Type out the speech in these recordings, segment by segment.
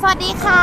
สวัสดีค่ะ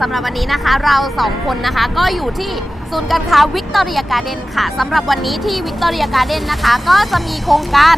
สำหรับวันนี้นะคะเราสองคนนะคะก็อยู่ที่ศูนย์การค้าวิกตอเรียการ์เด้นค่ะสำหรับวันนี้ที่วิกตอเรียการ์เด้นนะคะ ก็จะมีโครงการ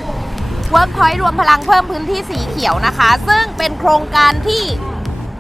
Workpoint รวมพลังเพิ่มพื้นที่สีเขียวนะคะ ซึ่งเป็นโครงการที่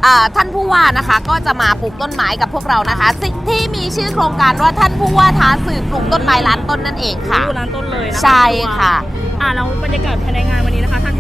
อ่าท่านผู้ว่านะคะก็จะมาปลูกต้นไม้กับพวกเรานะคะสิ่งที่มีชื่อโครงการว่าท่านผู้ว่าท้าสื่อปลูกต้นไม้ล้านต้นนั่นเองค่ะดูร้านต้นเลยนะคะใช่ค่ะอ่าแล้วบรรยากาศภายในงานวันนี้นะคะท่าน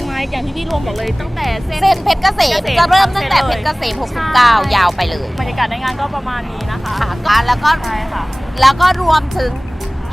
นไม้อย่างที่พี่รวมบอกเลยตั้งแต่เส้น เส้นเพชรเกษมเพชรเกษมจะเริ่มตั้งแต่เพชรเกษมใช่69 ยาวไปเลยบรรยากาศในงานก็ประมาณนี้นะคะค่ะก็แล้วก็ใช่ค่ะแล้วก็รวมถึง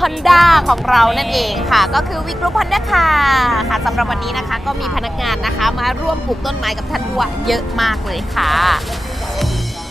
Honda ของเรานั่นเองค่ะ ก็คือวิกรุพันดาคาค่ะสำหรับวันนี้นะคะ ก็มีพนักงานนะคะ มาร่วมปลูกต้นไม้กับท่านผู้ว่าเยอะมากเลยค่ะ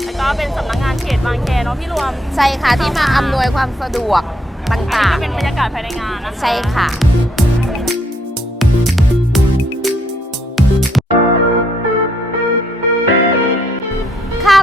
แล้วก็เป็นสำนักงานเขตบางแคเนาะพี่รวม ใช่ค่ะที่มาอำนวยความสะดวกตอันนี้่างก็เป็นบรรยากาศภายในงานนะคะๆใช่ค่ะ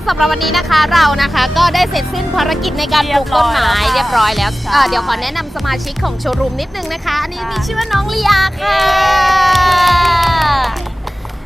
สำหรับวันนี้นะคะเรานะคะ ก็ได้เสร็จสิ้นภารกิจในการปลูกต้นไม้เรียบร้อยแล้วเอ่อเดี๋ยวขอแนะนำสมาชิกของโชว์รูมนิดนึงนะคะ อันนี้มีชื่อว่าน้องลียาค่ะ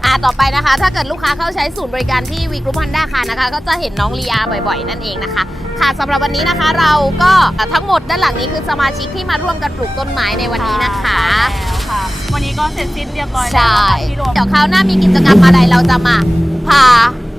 อ่าต่อไปนะคะ ถ้าเกิดลูกค้าเข้าใช้ศูนย์บริการที่วีกรุ๊ปฮันด้าค่ะนะคะ ก็จะเห็นน้องลียาบ่อยๆ นั่นเองนะคะ ค่ะสำหรับวันนี้นะคะเราก็ทั้งหมดด้านหลังนี้คือสมาชิกที่มาร่วมกันปลูกต้นไม้ในวันนี้นะคะ แล้วค่ะ วันนี้ก็เสร็จสิ้นเรียบร้อยแล้วใช่ นะคะพี่รวม เดี๋ยวคราวหน้ามีกิจกรรมอะไรเราจะมาพา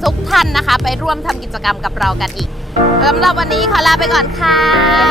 ทุกท่านนะคะ ไปร่วมทำกิจกรรมกับเรากันอีกสำหรับวันนี้ขอลาไปก่อนค่ะ บ๊าย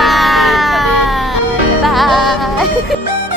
บาย